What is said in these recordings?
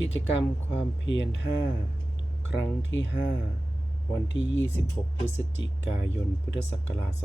กิจกรรมความเพียร 5 ครั้งที่ 5 วันที่ 26 พฤศจิกายน พุทธศักราช 2567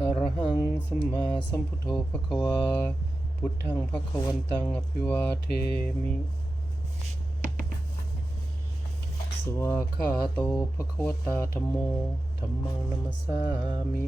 อรหังสัมมาสัมพุทโธภควา พุทธังภควันตังอภิวาเทมิ สวาคาโตภควตาธรรมโมธรรมังนัมสสามิ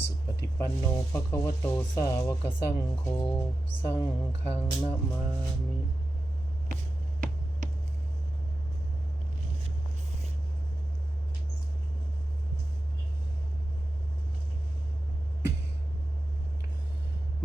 สุปฏิปันโนภควโตสาวกสังโฆสังฆังนามามิ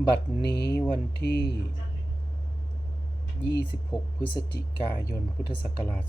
บัดนี้วันที่ 26 พฤศจิกายน พุทธศักราช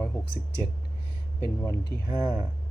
2567 เป็นวันที่ 5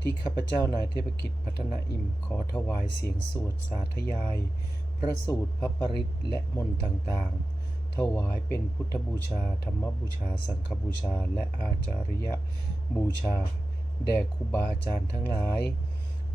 ที่ข้าพเจ้านายเทพกิจพัฒนาอิ่มขอถวายเสียงสวดสาธยาย พระสูตรพระปริตและมนต์ต่างๆ ถวายเป็นพุทธบูชา ธรรมบูชา สังฆบูชา และอาจาริยบูชา แด่ครูบาอาจารย์ทั้งหลาย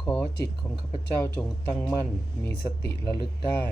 ขอจิตของข้าพเจ้าจงตั้งมั่น มีสติระลึกได้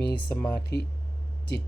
มีสมาธิจิต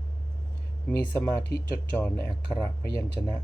มีสมาธิจดจ่อในอักขระพยัญชนะ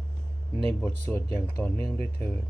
ในบทสวดอย่างต่อเนื่องด้วยเถิด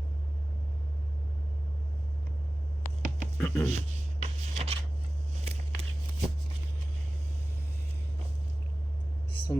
ส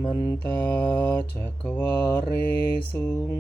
มันตาจักวาเรสุง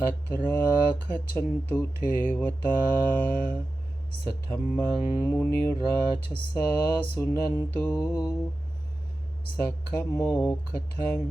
อัตราคชันตุเทวตา สัทธมังมุนิราชสาสุนันตุ สักขโมคทัง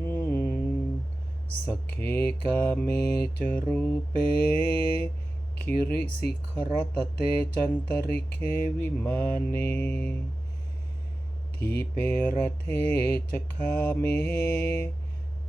สกเคกาเมจรูเป คิริสิขรตเตจันตริเควิมาเนทีเประเทจคาเม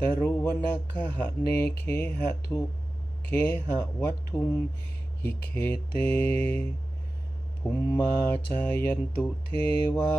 ตรุวนาคหะเนเคหะทุเคหะวัตถุมหิเคเต ภุมมาจายันตุเทวา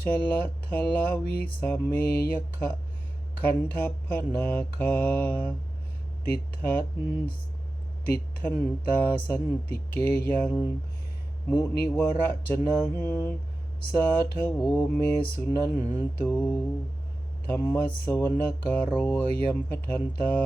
ชละทลาวิสาเมยคะ คันทัพพนาคา ติทัต ติทันตาสันติเกยัง มุนิวระจนัง สาทโวเมสุนันตุธรรมสวนการโรยัมพัทันตา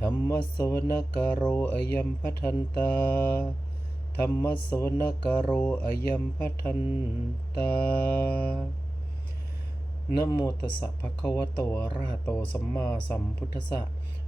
ธรรมสวนการโรอยัมพัทันตาธรรมสวนการโรอยัมพัทันตานะโมตัสสะภะคะวะโตอะระหะโตสัมมาสัมพุทธัสสะ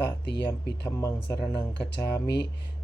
ตติยัมปิธัมมังสรณังคัจฉามิ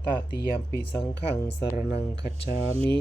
ตติยัมปิสังฆังสรณังคัจฉามิ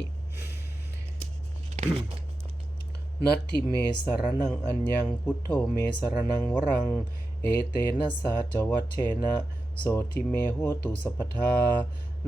นัตถิเมสรนังอัญญังพุทโธเมสรนังวรัง เอเตนะสาจวัชเชนะโสทิเมโหตุสัพพทา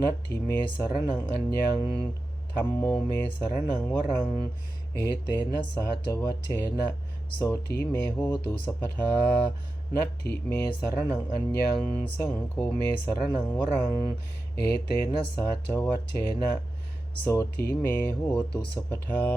นัตถิเมสรนังอัญญังธรรมโมเมสรนังวรัง เอเตนะสาจวัชเชนะโสทิเมโหตุสัพพทา นัตถิเมสรนังอัญญัง สังโฆเมสรนังวรัง เอเตนะสาจวัชเชนะโสทิเมโหตุสัพทา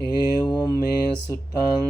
เอวเมสุตัง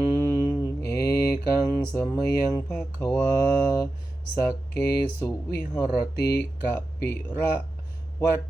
เอกังสมยังภะคะวาสักเกสุวิหรติกะปิระวัต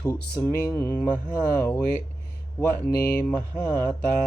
ถุสมิงมหาเว วะเนมหาตา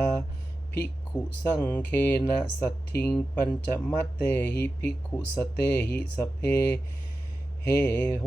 ภิกขุสังเคนะสัตถิงปัญจมัตเตหิภิกขุสเตหิสพเพเฮ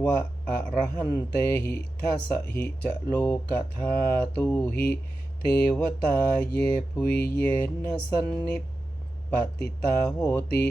วะอะระหันเตหิทัสหิจะโลกธาตุหิเทวตาเยปุยเยนะสันนิปปติตาโหติ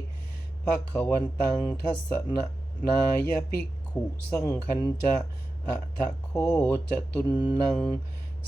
ภควันตังทัสนะนายภิกขุสังคัญจะอะทะโคจะตุนนัง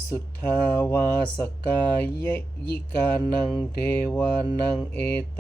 สุทธาวาสกายยิกานังเทวานังเอต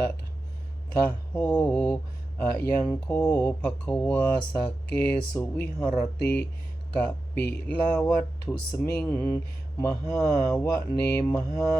ทะโหอะยังโคภควาสเกสุวิหรติกะปิลาวัตถุสมิง มหาวะเนมหา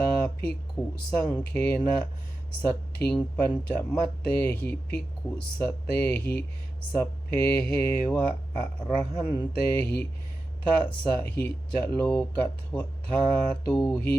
ตาภิกขุสังเคนะสัตถิงปัญจมัตเตหิภิกขุสเตหิ สัพเพเหวะอะระหันเตหิ ทัสะหิจะโลกัทาตูหิ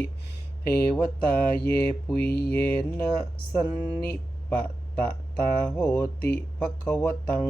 เทวตาเยปุยเยนะสันนิปะตะตาโหติภควตัง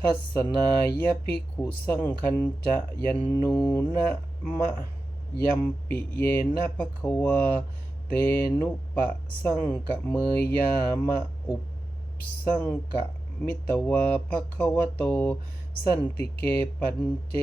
ทัศนายภิกขุสังคัญจะยันนูนะมะยัมปิเยนะภควาเตนุปะสังกะเมยยามะอุปสังกะมิตวาภควโต สันติเกปัญเจ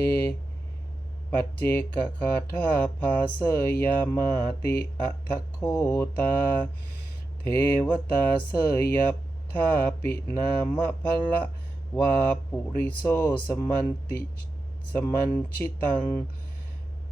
ปัจเจกคาธาภาเสยามาติอัทโคตา เทวตาเสยับทาปินามะพละวาปุริโสสมันติสมันชิตัง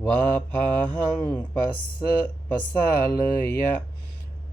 วาพาหังปัสสะปัสสาเลยยะ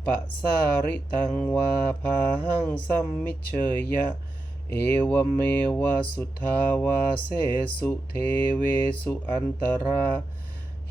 ปะสาริตังวาพาหังสัมมิเชยะ เอวเมวะสุทาวาเสสุเทเวสุอันตรา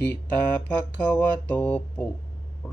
หิตาภควโตปุ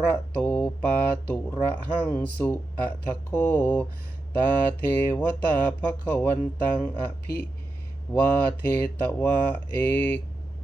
ระโตปาตุระหังสุอัทโค ตาเทวตาภควันตังอภิวาเทตวาเอ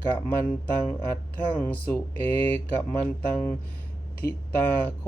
กะมันตังอัตถังสุเอกะมันตัง ทิตาโค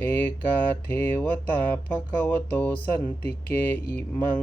เอกาเทวตาภควโตสันติเกอิมัง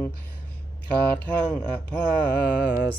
คาทังอภา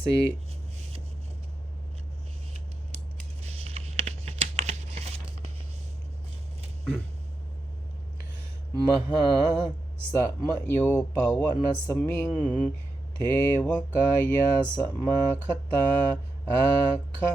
สิมหาสมโยปวนสมิง เทวกายาสมาคตาอาคะ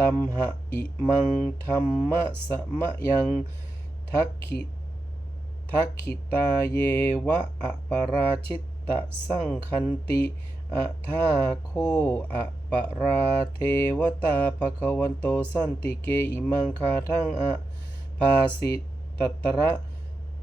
ตัมหะอิมังธรรมะสมะยังทักขิทักขิตาเยวะอะปราชิตตะสังคันติอะทาโคอะปราเทวตาภควันโตสันติเกอิมังคาทั้งอะภาสิตตระ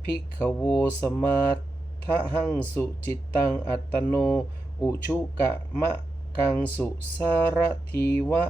ภิกขโวสมาทะหังสุจิตตังอัตโน อุชุกะมะกังสุสารทีวะ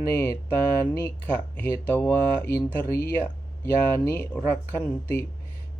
เนตานิขะเหตวาอินทริยยานิรักขันติ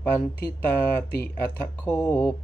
ปันทิตาติอัทโค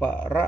ปะระ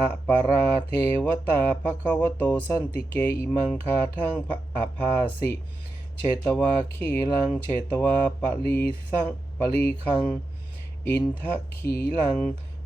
อะปาราเทวตาภควโตสันติเกอิมังคาทั้งพระอภาสิเชตวาขีลังเชตวาปลีสังปลีคัง อินทะขีลัง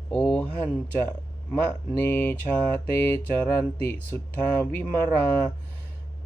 โอหันจะมะเนชาเตจรันติสุทธาวิมรา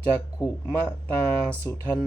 จักขุมะตาสุทัน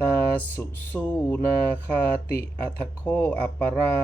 ตาสุสูนาคาติอัทโคอัปปรา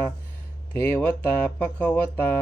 เทวตาภควตา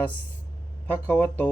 ภควโต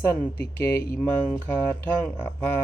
สันติเกอิมังคาทั้งอภา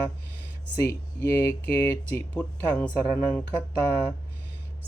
สิเยเกจิพุทธังสรนังคตา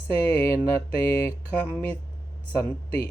เสนเตคมิสันติ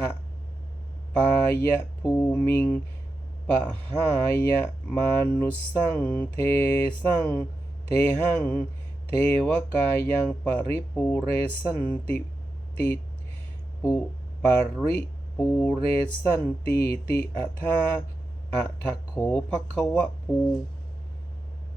อะปายภูมิง ปะหายะมานุสังเทสังเทหัง เทวกายังปริปูเรสันติติปุปริปูเรสันติติอัทาอัทโขภควะปู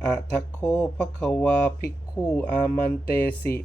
อัทโคภควาภิกขุอามันเตสิ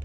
เพ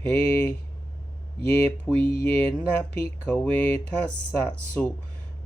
เยพุยเยนะภิกขเวทัสสะสุ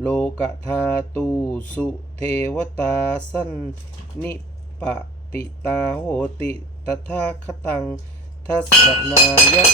โลกธาตูสุเทวตาสันนิปติตาโหติตถาคตังทัสนายะ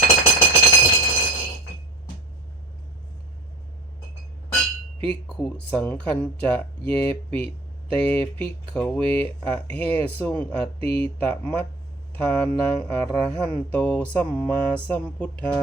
ภิกขุสังคัญจะเยปิเตภิกขเวอะเฮสุงอตีตมัตทานังอรหันโตสัมมาสัมพุทธา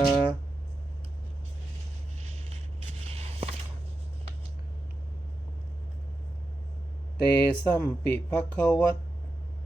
เตสัมปิภควต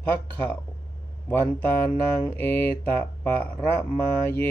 ภขะวันตานังเอตะปะระมาเย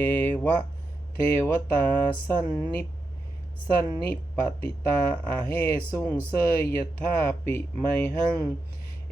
วะ เทวตาสันนิสันนิปติตาอาเฮสุงเสยยธาปิไมหัง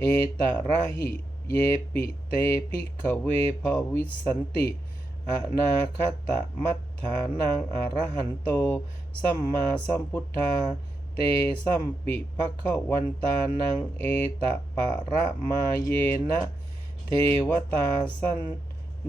เอตระหิเยปิเตภิกขเวภวิสันติออนาคตมัฏฐานังอรหันโต สัมมาสัมพุทธา เตสัมปิภะคะวันตานังเอตะปะระมาเยนะ เทวตาสัน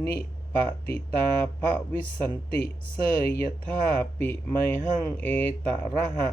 นิปติตาภวิสันติเสยธาปิไมหังเอตะระหะ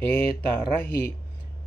เอตะระหิ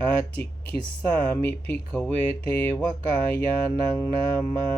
อาจิคิสามิภิกขเวเทวกายานังนามา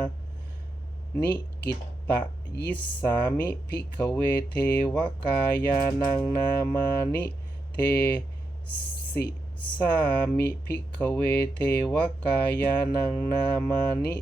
นิกิตตยิสสามิภิกขเวเทวกายานังนามานิ เทสิสามิภิกขเวเทวกายานังนามานิ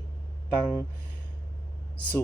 ตังสุ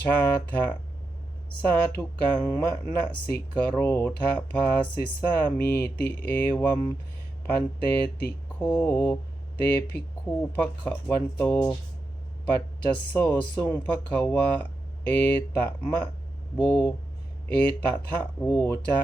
ชาทะสาธุกังมะนะสิกโรทะภาสิสามีติเอวัมพันเตติโคเตภิกขุภคะวันโต ปัจจโซสุงภควะเอตะมะโวเอตะทะโวจะ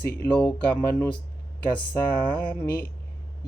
สิโลกามนุสกัสสามิ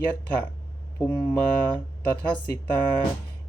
ยัตถะปุมมาตทัสสิตา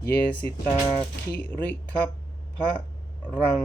เยสิตาคิริคัพพะรัง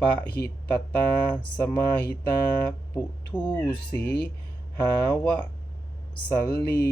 ปะหิตตา สมาหิตา ปุทูสีหาวะสลลี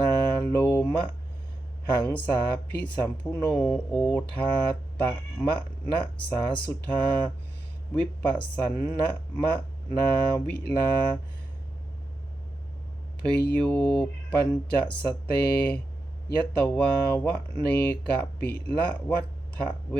นาโลมะ หังสาพิสัมพุโนโอทาตะมะนะสาสุธา วิปัสสันนะมะ นาวิลาพยูปัญจสเตยตวาวะเนกะปิละวัฏทะเว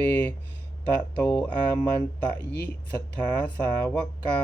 ตะโตอามันตะยิสัทธาสาวกา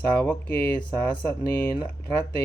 สาวเกสาสเนนระเต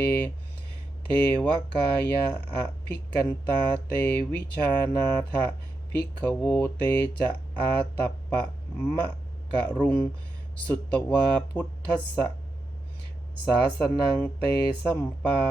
เทวกายาอภิกันตาเตวิชานาทะภิกขโวเตจะอาตัปปะมะกะรุง สุตตวาพุทธสสะสาสนังเตสัมปา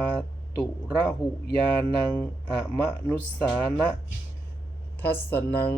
ตุระหุยานังอะมะนุสสานะทัสนัง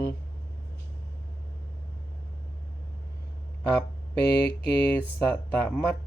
อัปเปเกสตะมัต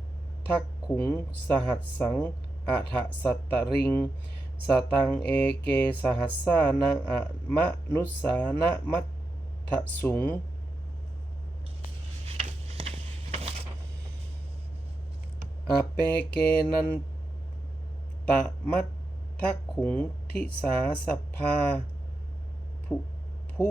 ทักขุงสหัสสังอัฏสัตตริง สตังเอเกสหัสสานังอะมะนุสสานะมัตทสุง อเปเกนันตะมัตทักขุงทิสาสพพาภุพุ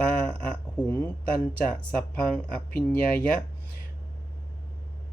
ตาอะหุงตันจะสพังอภิญญายะ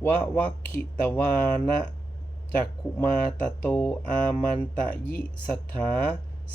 วะวัคิตวานะจักขุมาตโตอามันตะยิสัทธา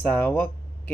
สาวกเก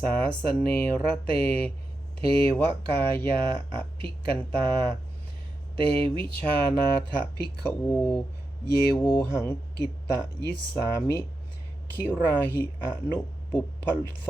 สาสเนระเต เทวกายาอภิกันตา เตวิชานาถภิกขโว เยโวหังกิตตยิสามิ คิราหิอนุปุพโส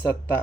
สตะ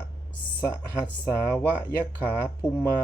สหัสสาวะยะขาภูมา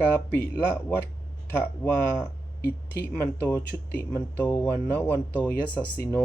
กาปิละวัฏวา อิทธิมันโตชุติมันโตวันนวันโตยสสสิโน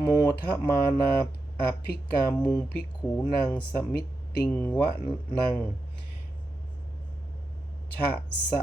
โมทะมานาอภิกามุงภิกขูนางสมิตติงวะนัง ชะสะ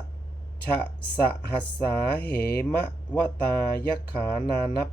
ชะสะหัสสาเหมะวตายขานานับ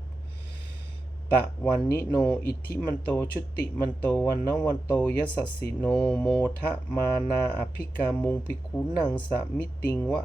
ตะวันนิโน อิทธิมันโต ชุติมันโต วันนวันโตยสสสิโน โมทะมานาอภิกามุงภิกขุนังสมิตติงวะ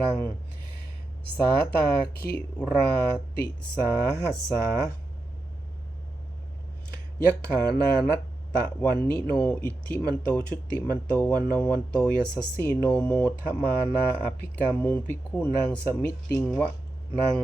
นัง สาตาคิราติสาหัสสายักขานานัต ตะวันนิโน อิทธิมันโต ชุติมันโต วันนวันโตยสสสีโนโมทมานาอภิกามุงภิกขุนางสมิติงวะนัง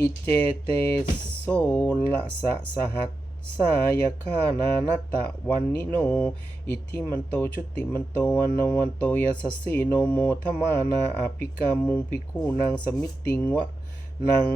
อิเจเตโซละสะสหัสสายคานานัตตะวันนิโน อิทธิมันโต ชุติมันโต วันนวันโตยสสสีโนโมทมานาอภิกามุงภิกขุนางสมิตติงวะนัง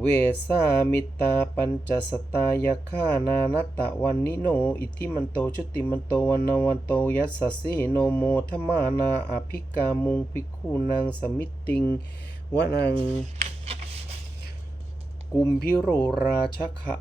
เวสามิตาปัญจสตายาคานานัตตะวันนิโน อิทิมันโตชุติมันโตวันนาวันโตยัสสสสิโนโมทมานาอภิกามุงภิกขุนางสมิตติงวนัง กุมพิโรราชขะ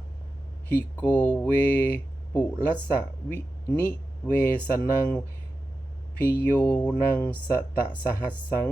หิโกเว ปุลัสะวินิเวสนัง พิโยนังสตะสหัสสัง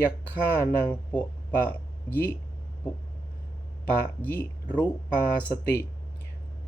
ยักขานังปะปะยิ ปะยิรุปาสติ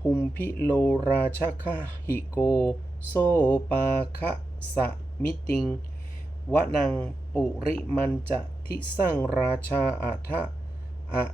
ภุมพิโลราชคหิโก โซปาคะสะมิติง วนังปุริมันจะทิสั่งราชาอาทะอะ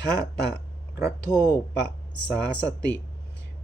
ทะตะรัโทปะสาสติ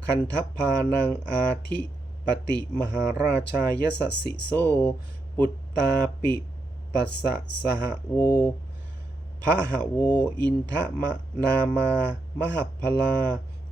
คันทัพพานังอาทิปติมหาราชายสสิโซ ปุตตาปิตัสสะสหโว พระหโว อินทะมะนามามหัพลา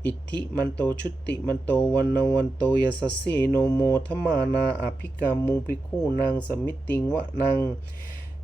อิทธิมันโตชุติมันโตวันนวันโตยสสสีโนโมทมานาอภิกามุปิคู่นางสมิติงวะนาง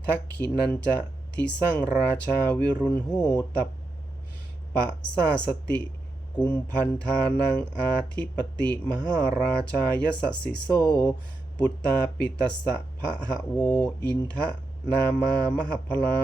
ทักขินันจะทิสั่งราชาวิรุณโหตัปปะซาสติ กุมพันธานังอาทิปติ มหาราชายสสิโซ ปุตตาปิตสสะพระหโว อินทะ นามามหพลา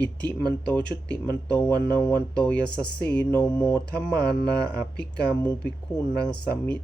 อิทธิมันโตชุติมันโตวันวันโตยสสสีโนโมทมานาอภิกามุปิคูนังสมิ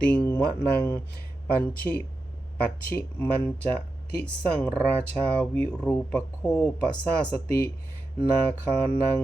ติงวะนังปัญชิปัจฉิมันจะทิสังราชาวิรูปโคปสาสติ นาคานัง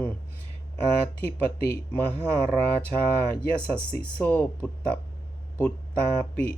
อาทิปติมหาราชายสสสิโซปุตตปุตตาปิ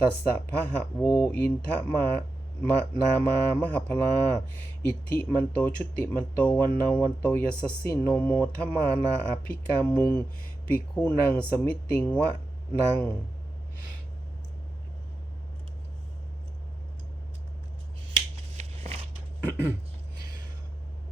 ตัสสะพะหะโวอินทะมา มะนามามหพลา อิทธิมันโตชุติมันโตวันนาวันโตยสสิโนโมทมานาอภิกามุงปิคูนังสมิติงวะนัง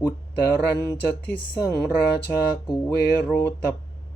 อุตรัญจทิสังราชากุเวโรต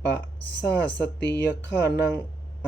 ปะสาสติยขานัง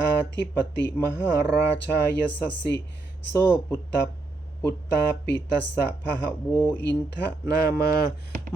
อาทิปติมหาราชายสสิ โซปุตต ปุตตาปิตสะพหโวอินทะนามา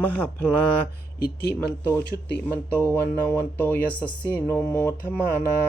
มหพลา อิทิมันโตชุติมันโตวันนาวันโตยสสสิโนโมทมานา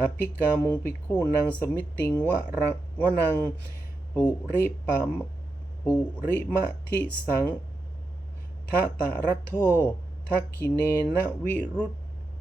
อภิกามุงปิคู่นางสมิติงวะระวะนังปุริปามปุริมะทิสังทะตะรัตโททักขิเนนะวิรุต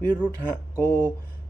วิรุธะโก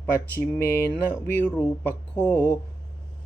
ปัจฉิเมนะวิรูปโค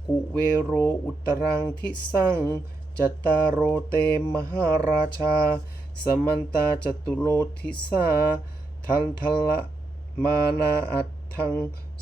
กุเวโรอุตรังทิสังจตตารโรเตมหาราชา สมันตาจตุโลทิสา ทันทละมานาอัตถัง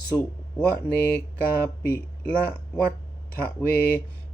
สุวเนกาปิละวัฏเว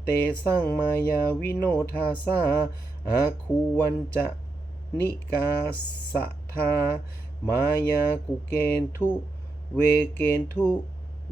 เตสังมายาวิโนทาสาอาคูวันจะนิกาสะทามายากุเกนทุ เวเกนทุ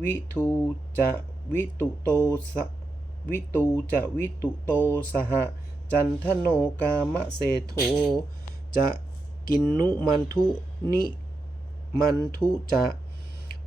วิทูจะ วิตุโตสวิตูจะวิตุโตสหจันทโนกามะเสโท จะกินนุมันทุนิมันทุจะ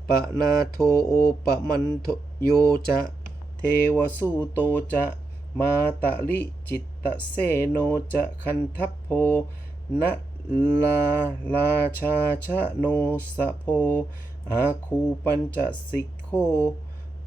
ปะนาโทโอปะมันโทโยจะเทวสูโตจะมาตะลิจิตตะเสโนจะคันทัพโพนะลาลาชาชะโนสะโพอาคูปัญจสิกโค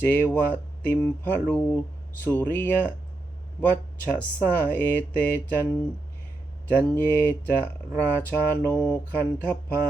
เจวติมพลูสุริยวัชชะสาเอเตจันจันเยจะราชาโนคันทพา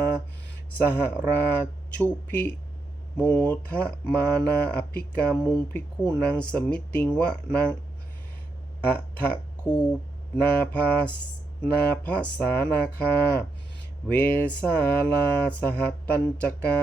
สหราชุพิโมทะมานาอภิกามุงพิคูนางสมิติงวะนางอัทะคูนาภานาภาสานาคา เวสาลาสหตัญจกา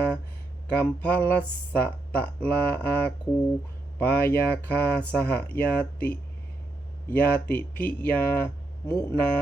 กัมพลัสสะตะลาอาคูปายาคาสหยาติ ยาติพิยา มุนา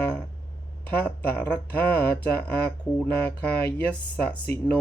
ทะตะรัฐาจะอาคูนาคายัสสะสิโน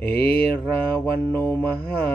เอราวันโนมหา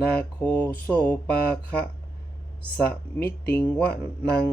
นาโคโซปาคะสมิติงวะนัง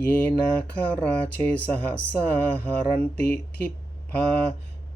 เยนาคาราเชสหสาหารันติทิพา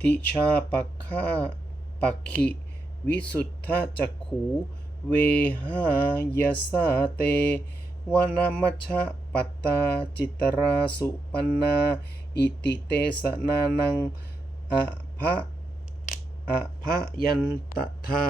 ทิชาปักขาปักขิ วิสุทธจักขู เวหายาสาเตวนามัชะปัตตาจิตราสุปันนา อิติเตสนานังอะภะอะภะยันตทา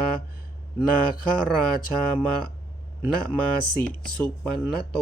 นาคาราชามะนะมาสิ สุปันนโต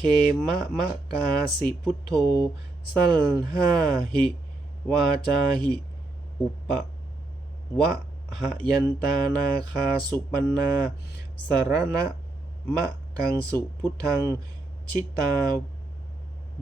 เคมะมะกาสิพุทโธ สัลหาหิ วาจาหิ อุปวะหยันตานาคาสุปันนาสรณะมะกังสุพุทธัง ชิตา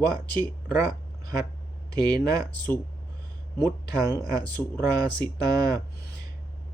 วชิระหัตเถนะสุ มุตถังอสุราสิตา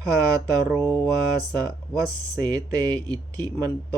พาตโรวาสวัสเสเตอิทธิมันโต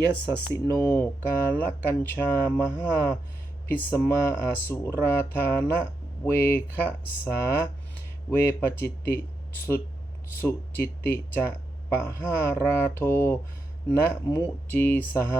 ยสสสิโน กาลกัญชามหาพิสมาอาสุราธานะเวคะสา เวปจิติสุสุจิติจะปะหาราโทนะมุจีสห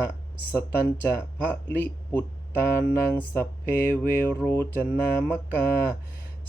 สตัญจะพะลิปุตตานังสเพเวโรจนามกา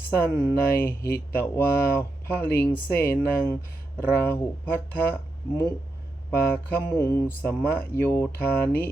สั้นในหิตวาพะลิงเสนัง ราหุพัทธมุ ปาขมุงสมะโยธานิ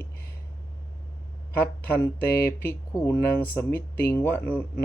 พัทันเตภิกขุนังสมิติงวะ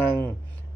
นัง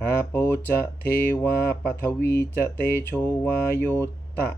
อาโปจะเทวาปัทวีจะเตโชวาโยตะ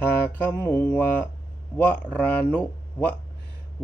ทาขมุงวาวรานุวะ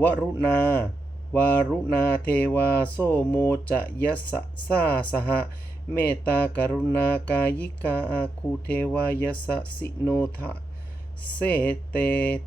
วรุณาวารุณาเทวาโซโมจะยสสะสาสหะ เมตตากรุณากายิกาอาคูเทวายสสสิโนทะ เสเต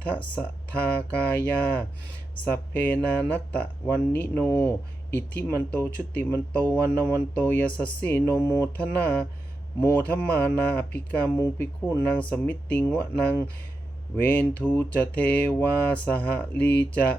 ทะสะทากายาสัพเพนานัตตะวันนิโน อิทธิมันโตชุติมันโตวันนวันโตยสสสีโนโมทนาโมทมานาอภิกามุงภิกขุนางสมิตติงวะนางเวนทูจะเทวาสหลีจะ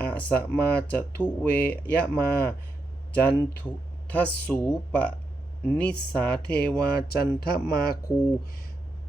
อะสะมาจะทุเวยะมา จันทุทัสสูปะนิสาเทวาจันทมาคู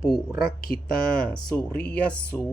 ปุรักขิตา สุริยสู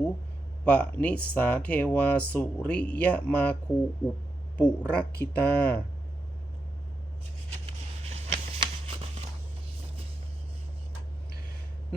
ปนิสาเทวา สุริยมาคูอุปุรักขิตา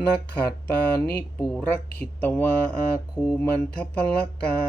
นักขัตานิปุรักขิตวาอาคูมันทพลกา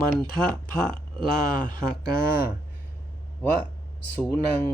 มันทะพะลาหกาวะสูนัง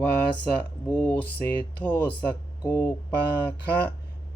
วาสะโวเสโทสโกปาคะ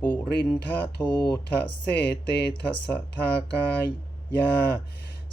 ปุรินทะโททะเสเตทะสะทากายา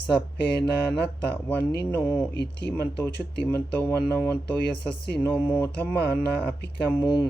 สเพนานัตตะวันนิโน อิทิมันโตชุติมันโตวันนาวันโตยสสสิโนโมธมานาอภิกามุง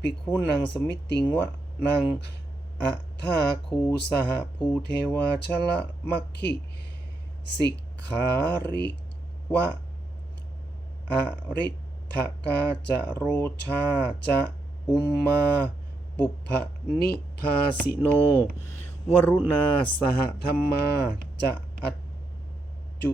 ภิกขุนังสมิตติงวะนังอะทาคูสหภูเทวาชละมัคคิสิกขาริวะอริทกาจะโรชาจะอุมมา ปุพพนิพาสิโน วรุณาสหธรรมาจะอัจจุ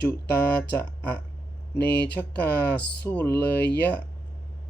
จุตาจะอะเนชกาสุเลยยะ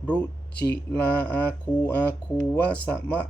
รุจิลาอาคูอาคูวะสะมะ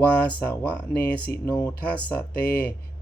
วาสวะเนสิโนทัสเต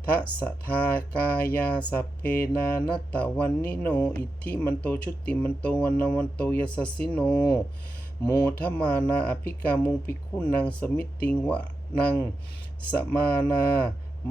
ทัสทากายาสเพนานัตตวันนิโน อิทธิมันโตชุติมันโตวันนวันโตยสสิโน โมทมานาอภิกามุงภิกขุนังสมิติงวะนังสมานา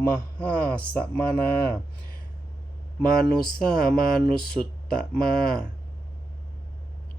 มหาสมานา มานุสามานุสุตตะมา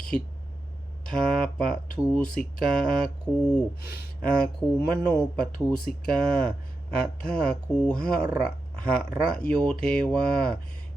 คิดทาปะทูสิกาอาคู อาคูมโนปะทูสิกาอัทาคูหะระหะระโยเทวา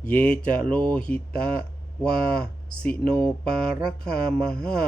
เยจะโลหิตาวา สิโนปารคามหา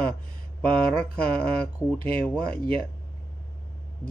ปารคาอาคูเทวะยะ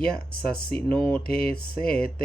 ยะสสิโนเทเสเต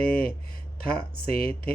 ทะเสเท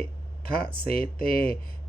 ทะเสเต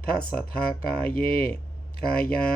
ทัสทากาเย กายา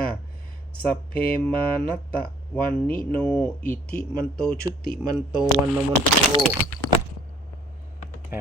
สัพเพมานตะวันนิโน อิทิมันโตชุติมันโตวันนมันโตแปล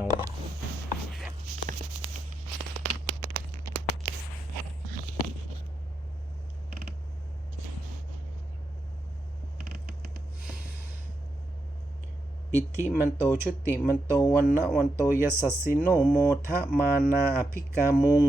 อิทธิมันโตชุติมันโตวันนะวันโตยสสสิโนโมทะมานาอภิกามุง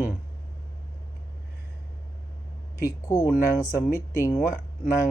ภิกขุนางสมิติงวะนัง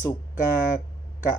สุกากะ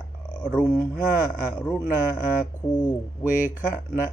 รุมห้าอรุณาอาคูเวคะนะ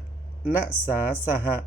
นะสาสหะ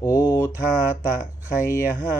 โอทาตะไคยหา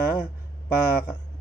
ปา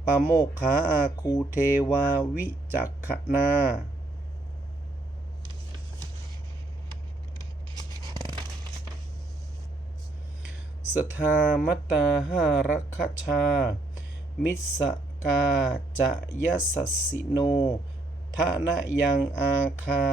ปาโมกขาอาคูเทวาวิจักขนา สทามัตตาหารัคชา มิสกาจะยสสสิโนทะนะยังอาคา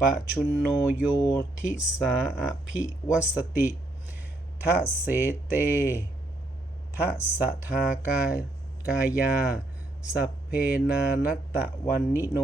ปะชุนโนโยทิสาอภิวสติทะเสเตทะสทากายกายา สัพเพนานัตตะวันนิโน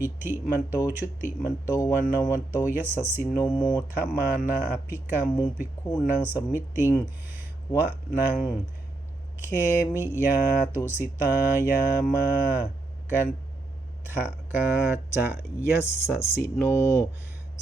อิทิมันโตชุติมันโตวันนวันโตยัสสิโนโมทมานาอภิกามุงภิกขุนางสมิติง วะนัง เคมิยาตุสิตายามากันทะกาจะยัสสสิโน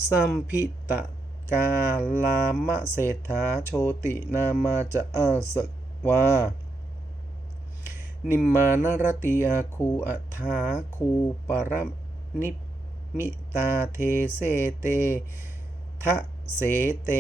สัมพิตะกาลามะเศรษฐาโชตินามาจะอาสวา นิมมานรติอาคูอัฐาคูปรนิมิตาเทเสเตทะเสเต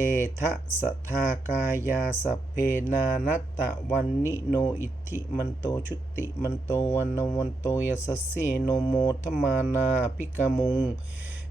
ทะสทากายาสเพนานัตตะวันนิโนอิทธิมันโตชุติมันโตวันนวันโตยสสสเสโนโมทมานาอภิกามุง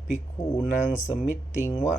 ภิกขุนางสมิตติงวะ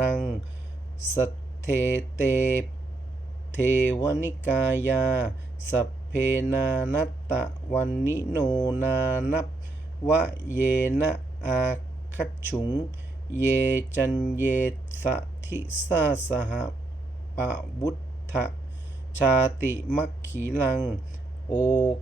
นางสเทเตเทวนิกายาสัพเพ นานัตตะวันนิโนนานับวะเยนะอาคัจฉุง เยจันเยสะทิสาสหปะวุฒะชาติมัคขีลัง โอ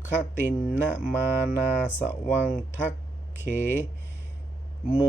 คตินนะมานาสวังทักเข โม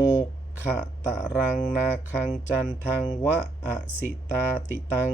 ขะตะรังนาคังจันทังวะอสิตาติตัง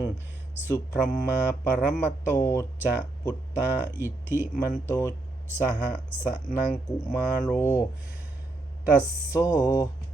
สุพรมาปรมตโตจะปุตตาอิทธิมันโตสหสนังกุมาโล ตัสโซ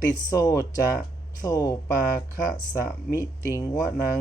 ติโซจะโซปาคะสะมิติงวะนัง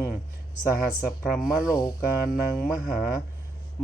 สหัสพรหมโลกานังมหา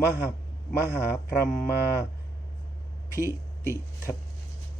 มหามหาพรหมาพิติทั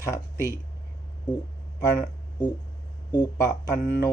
ทติ อุปนอุ อุปปันโน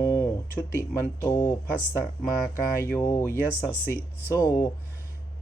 ชุติมันโตพัสสะมากายโยยสสสิโซ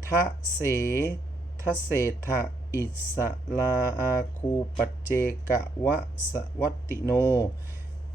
ทะเสทะเศทะอิสลาอาคูปัจเจกะวะสวัตติโน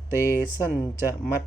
เตสันจะมัช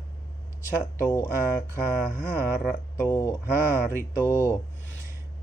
ชะโตอาคาหาระโตหาริโต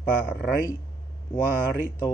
ปะไรวาริโต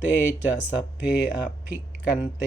เตจะสเพอภิกันเต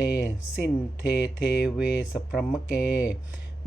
สิ้นเทเทเวสพรมเก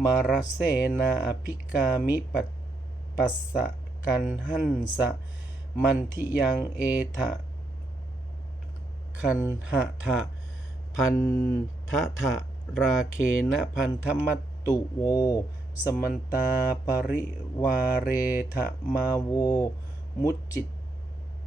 มารเสนาอภิกามิปัสปัสสะกันหันสะ มันทิยังเอทะคันหะทะพันทะทะราเคนะพันธมัตตุโว สมันตาปริวาเรทะมาโว มุจจิต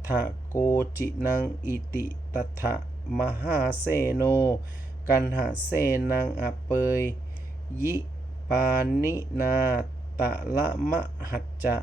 ทะโกจินังอิติตถะมหาเสโน กันหะเสนังอเปย ยิปานินาตะละมะหัจจะ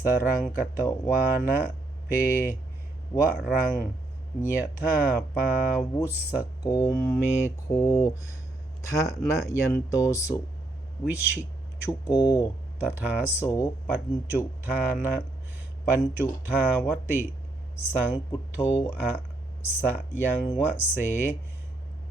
สรังกตวานะเพวรังเยธาปาวุสโกเมโคทะนะยันโตสุวิชิชุโก ตถาโสปัญจุทานะ ปัญจุทาวติ สังกุโทอะสะยังวะเส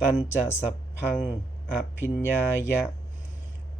ตันจะสัพพังอภิญญายะ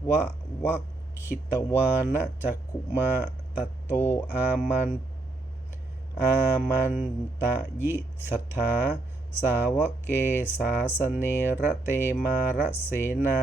วะวักขิตวานะจักขุมาตโตอามันอามันตะยิสัทธา สาวเกสาสเนระเตมาระเสนา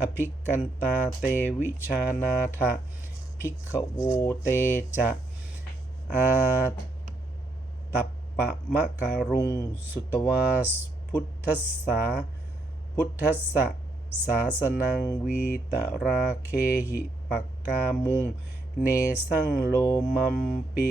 อภิกันตาเตวิชานาทะ ภิกขโวเตจะอา ปะมะการุง สุตวาส พุทธัสสา พุทธัสสะสาสนังวีตราเคหิปักกามุง เนสังโลมัมปิ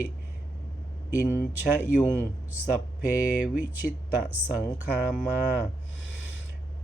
อินชะยุง สัพเพวิชิตะสังคามา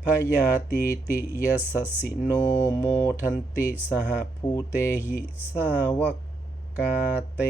พยาตีติยสสสิโนโมทันติสหภูเตหิสาวกกาเต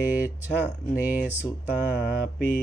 ชะเนสุตาปิ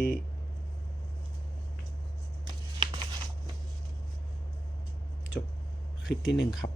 จบค ลิปที่หนึ่งครับ